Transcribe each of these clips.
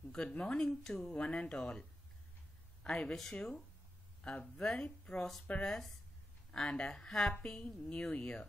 Good morning to one and all. I wish you a very prosperous and a happy new year.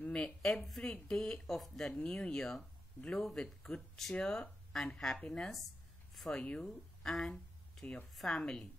May every day of the new year glow with good cheer and happiness for you and to your family.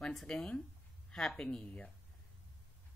Once again, Happy New Year.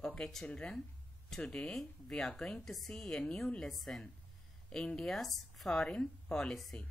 Okay, children, today we are going to see a new lesson India's foreign policy.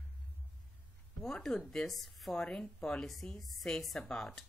What do this foreign policy says about?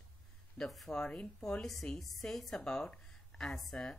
The foreign policy says about as a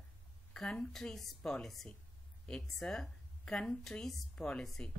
country's policy. It's a country's policy.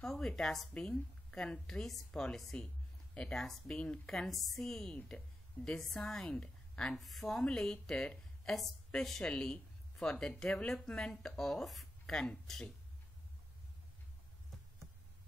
How it has been country's policy? It has been conceived, designed and formulated especially for the development of country.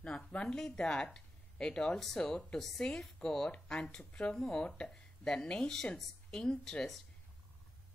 Not only that, it also to safeguard and to promote the nation's interest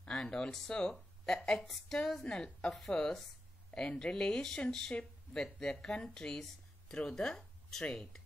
and also the external affairs in relationship with the countries through the trade.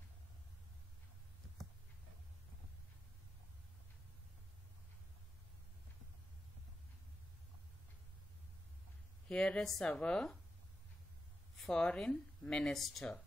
Here is our foreign minister.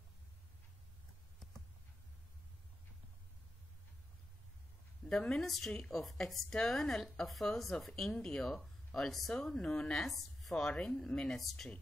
The Ministry of External Affairs of India, also known as Foreign Ministry.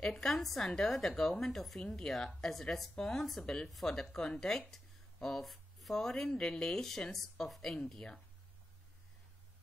It comes under the Government of India as responsible for the conduct of foreign relations of India.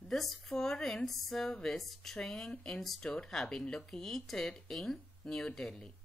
This foreign service training institute have been located in New Delhi.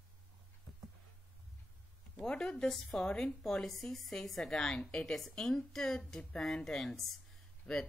What do this foreign policy says again? It is interdependence with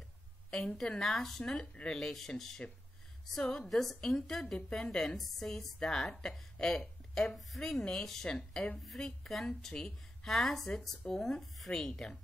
international relationship. So this interdependence says that uh, every nation, every country has its own freedom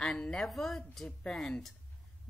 and never depend.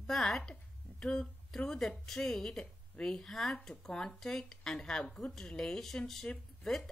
But to, through the trade, we have to contact and have good relationship with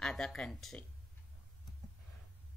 other country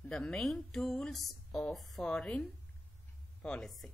the main tools of foreign policy.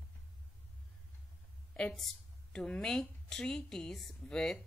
It's to make treaties with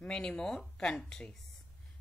many more countries.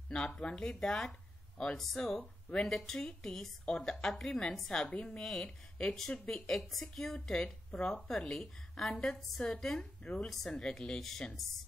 Not only that, also when the treaties or the agreements have been made, it should be executed properly under certain rules and regulations.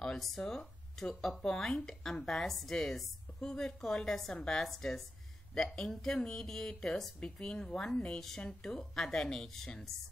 Also, to appoint ambassadors who were called as ambassadors the intermediators between one nation to other nations.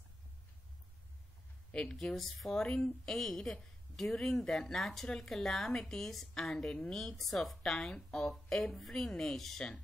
It gives foreign aid during the natural calamities and needs of time of every nation.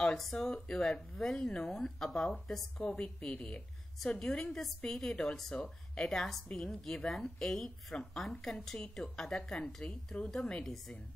Also, you are well known about this COVID period. So, during this period also, it has been given aid from one country to other country through the medicine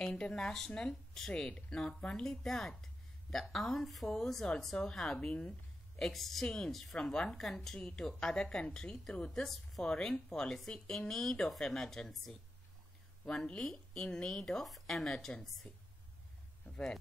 international trade. Not only that, the armed force also have been exchanged from one country to other country through this foreign policy in need of emergency. Only in need of emergency. Well,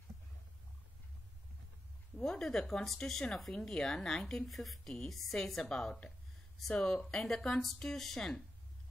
what do the Constitution of India 1950 says about? So, in the Constitution,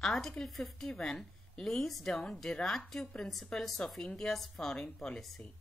Article 51 lays down directive principles of India's foreign policy.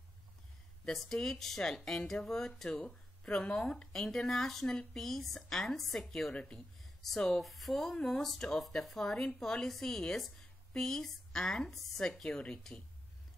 The state shall endeavor to promote international peace and security. So, foremost of the foreign policy is peace and security.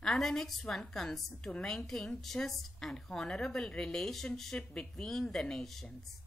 And the next one comes to maintain just and honorable relationship between the nations.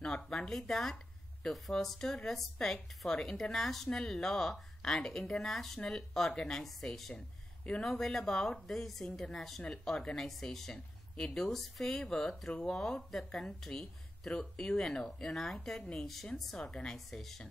Not only that, to foster respect for international law and international organization. You know well about this international organization. It does favor throughout the country through UNO, United Nations Organization.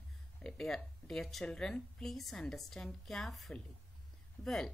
Dear, dear children, please understand carefully. Well,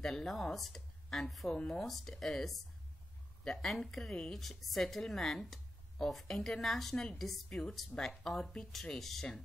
the last and foremost is the encourage settlement of international disputes by arbitration.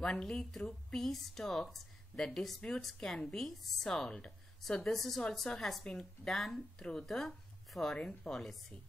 Only through peace talks the disputes can be solved. So this is also has been done through the foreign policy.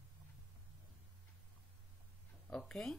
Okay.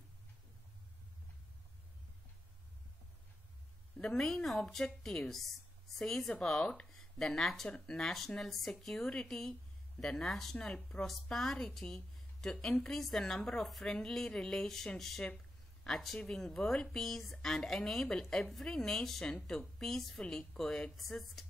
The main objectives says about the national security, the national prosperity, to increase the number of friendly relationship, achieving world peace and enable every nation to peacefully coexist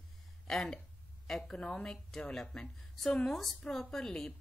and economic development. So most properly,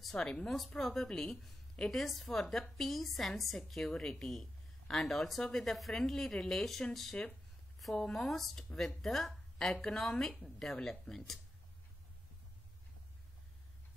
sorry, most probably it is for the peace and security and also with the friendly relationship foremost with the economic development.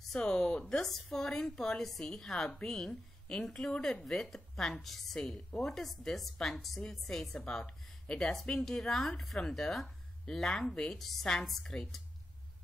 So this foreign policy have been included with Panchasheel. What is this Panchasheel says about? It has been derived from the language Sanskrit.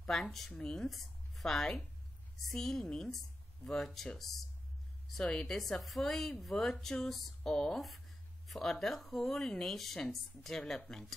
Punch means five, seal means virtues. So it is a five virtues of for the whole nation's development.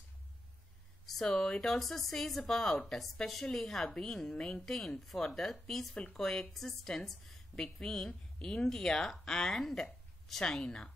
So it also says about especially have been maintained for the peaceful coexistence between India and China.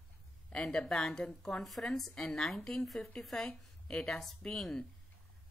And the Bandung Conference in 1955, it has been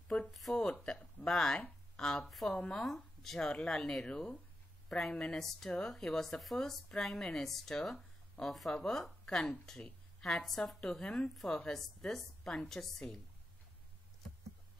put forth by our former Jawaharlal Nehru, Prime Minister. He was the first Prime Minister of our country. Hats off to him for his this Panchasheel.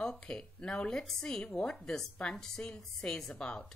Okay, now let's see what this Panchasheel says about.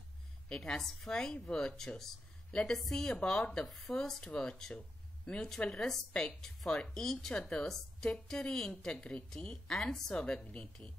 It has five virtues. Let us see about the first virtue. Mutual respect for each other's territory integrity and sovereignty.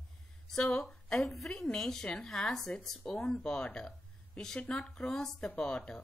So, every nation has its own border. We should not cross the border.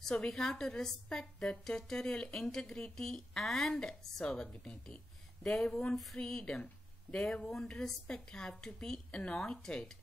So, we have to respect the territorial integrity and sovereignty, their own freedom, their own respect have to be anointed.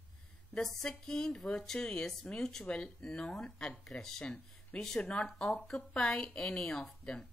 The second virtue is mutual non-aggression. We should not occupy any of them.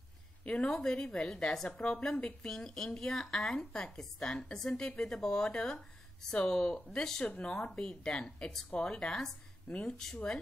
You know very well there's a problem between India and Pakistan, isn't it, with the border? So this should not be done. It's called as mutual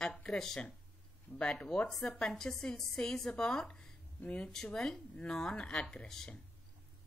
aggression. But what's the Panchasheel says about mutual non-aggression?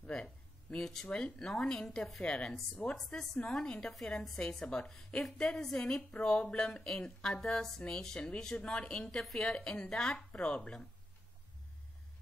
Well, mutual non-interference. What's this non-interference says about? If there is any problem in others nation, we should not interfere in that problem.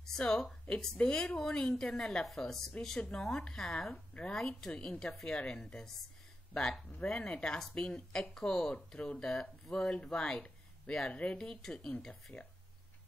So, it's their own internal affairs. We should not have right to interfere in this. But when it has been echoed through the worldwide, we are ready to interfere.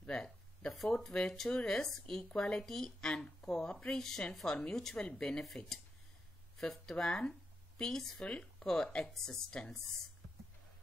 Well, the fourth virtue is equality and cooperation for mutual benefit. Fifth one, peaceful coexistence.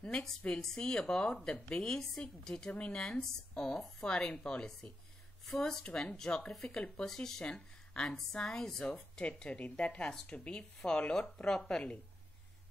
Next, we'll see about the basic determinants of foreign policy. First one, geographical position and size of territory that has to be followed properly.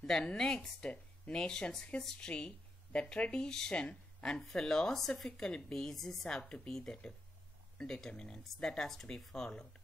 The next, nation's history, the tradition and philosophical basis have to be the determinants that has to be followed.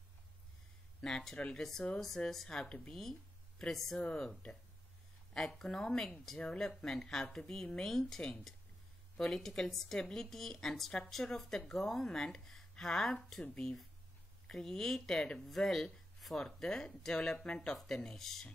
Natural resources have to be preserved. Economic development have to be maintained. Political stability and structure of the government have to be created well for the development of the nation.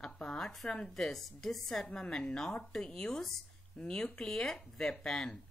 Apart from this, disarmament not to use nuclear weapon.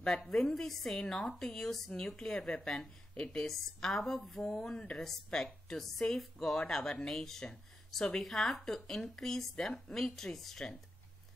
But when we say not to use nuclear weapon, it is our own respect to safeguard our nation. So we have to increase the military strength.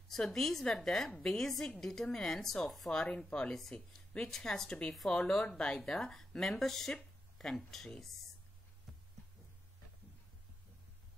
So these were the basic determinants of foreign policy which has to be followed by the membership countries.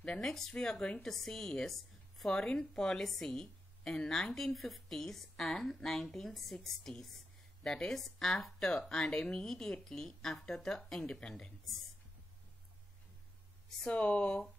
The next we are going to see is foreign policy in 1950s and 1960s that is after and immediately after the independence. So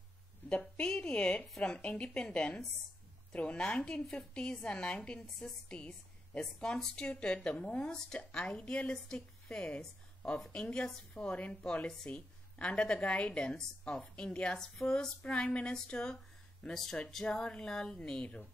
the period from independence through 1950s and 1960s is constituted the most idealistic phase of India's foreign policy under the guidance of India's first Prime Minister Mr. Jawaharlal Nehru.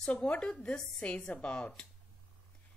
So what do this says about?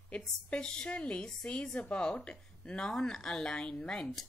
It specially says about non-alignment.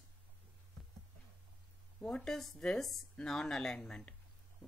What is this non-alignment?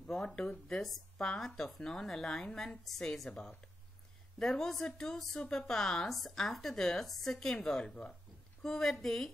What do this path of non-alignment says about? There was a two superpowers after the Second World War. Who were they?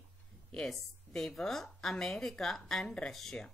Yes, they were America and Russia.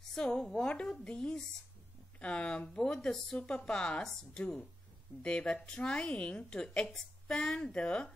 So what do these uh, both the superpowers do? They were trying to expand the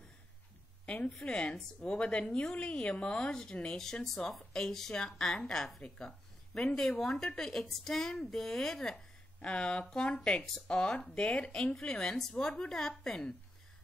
influence over the newly emerged nations of Asia and Africa. When they wanted to extend their uh, context or their influence, what would happen?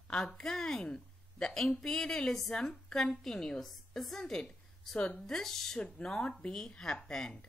Again, the imperialism continues, isn't it? So this should not be happened.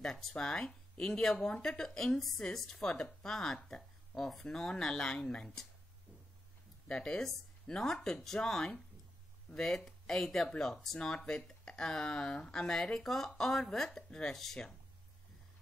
That's why India wanted to insist for the path of non-alignment. That is, not to join with either blocks, not with uh, America or with Russia.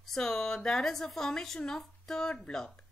So there is a formation of third block.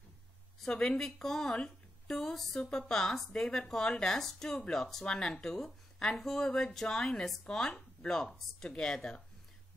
So when we call two superpowers, they were called as two blocks, one and two, and whoever join is called blocks together.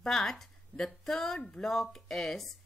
But the third block is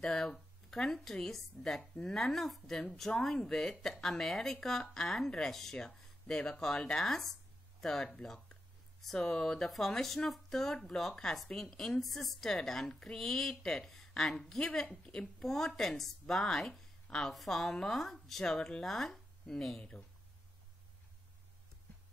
the countries that none of them join with America and Russia. They were called as third block. So the formation of third block has been insisted and created and given importance by our former Jawaharlal Nehru.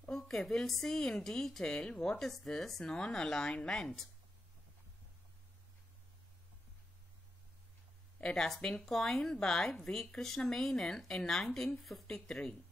Okay, we'll see in detail what is this non-alignment. It has been coined by V. Krishna Menon in 1953.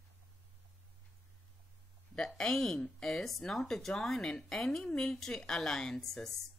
The aim is not to join in any military alliances.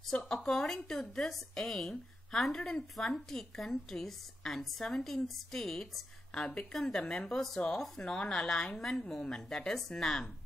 So according to this aim, 120 countries and 17 states have become the members of Non-Alignment Movement that is NAM.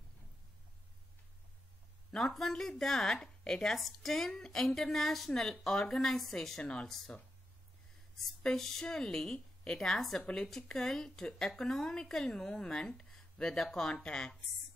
Not only that, it has 10 international organization also. Especially, it has a political to economical movement with the contacts.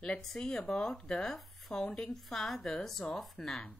Let's see about the founding fathers of NAM.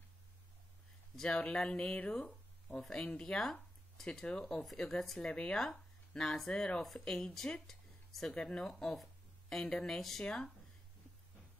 Jawaharlal Nehru of India, Tito of Yugoslavia, Nasser of Egypt, Sukarno of Indonesia,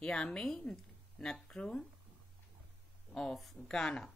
Kwame Nkrumah of Ghana.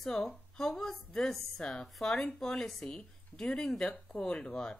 So, how was this uh, foreign policy during the Cold War?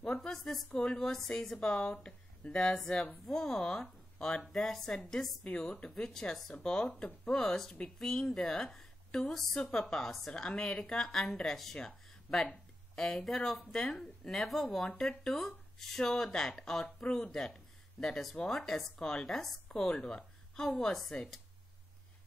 What was this Cold War says about? There's a war or there's a dispute which is about to burst between the two superpowers, America and Russia. But either of them never wanted to show that or prove that. That is what is called as Cold War. How was it?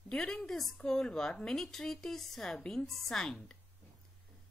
During this Cold War, many treaties have been signed.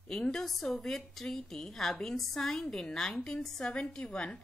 Indo-Soviet Treaty have been signed in 1971.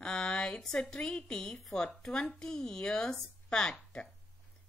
Uh, it's a treaty for 20 years pact,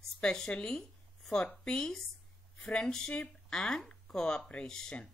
especially for peace, friendship and cooperation.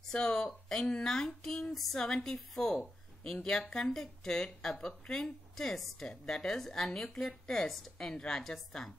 So, in 1974, India conducted a Pokhran test, that is a nuclear test in Rajasthan.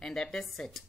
And that is it.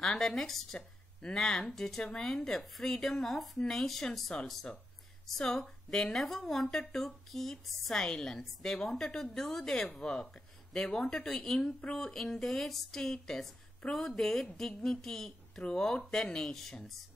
And the next, NAM determined freedom of nations also. So, they never wanted to keep silence. They wanted to do their work. They wanted to improve in their status, prove their dignity throughout the nations.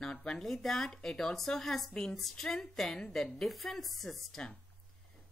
Not only that, it also has been strengthened the defense system.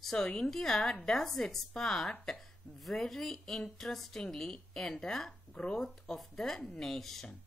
So India does its part very interestingly in the growth of the nation.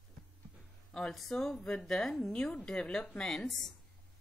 Also with the new developments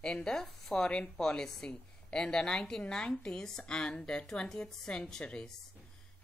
in the foreign policy in the 1990s and 20th centuries.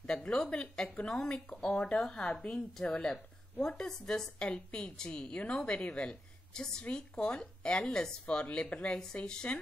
The global economic order have been developed. What is this LPG? You know very well. Just recall L is for liberalization,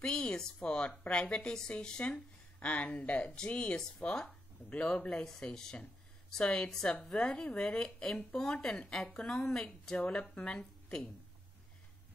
P is for privatization and uh, G is for globalization. So it's a very very important economic development theme.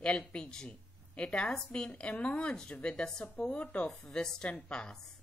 LPG. It has been emerged with the support of Western powers.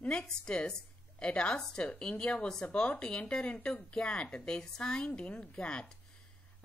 Next is it asked India was about to enter into GATT. They signed in GATT.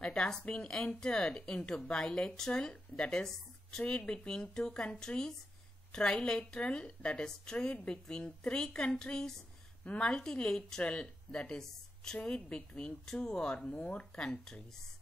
It has been entered into bilateral that is trade between two countries, trilateral that is trade between three countries, multilateral that is trade between two or more countries.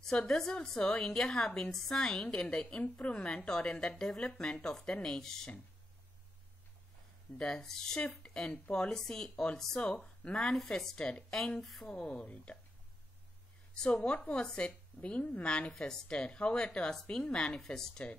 So this also India have been signed in the improvement or in the development of the nation. The shift in policy also manifested enfold. So what was it being manifested? How it was being manifested?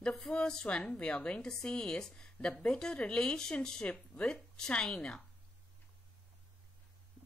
The first one we are going to see is the better relationship with China.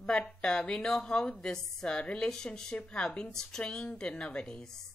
But uh, we know how this uh, relationship have been strained nowadays.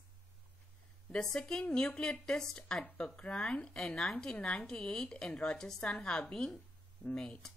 The second nuclear test at Pokhran in 1998 in Rajasthan have been made.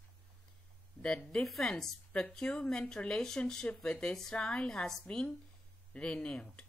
The defense procurement relationship with Israel has been renewed.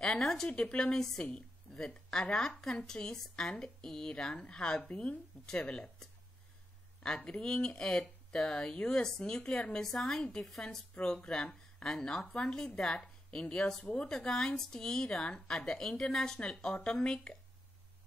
Energy diplomacy with Arab countries and Iran have been developed. Agreeing at the US nuclear missile defense program and not only that, India's vote against Iran at the International Atomic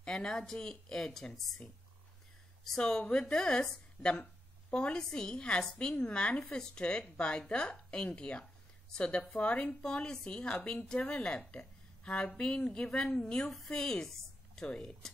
Energy Agency. So with this, the policy has been manifested by the India. So the foreign policy have been developed have been given new face to it.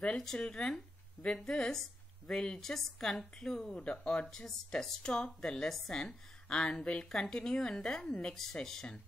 Well children, with this we'll just conclude or just stop the lesson and we'll continue in the next session.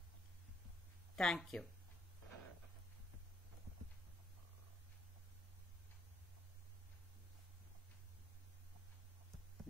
Thank you.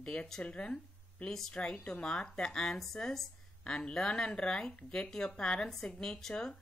Dear children, please try to mark the answers and learn and write. Get your parent's signature.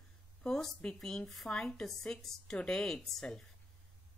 Post between 5 to 6 today itself.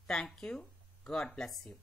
Thank you. God bless you.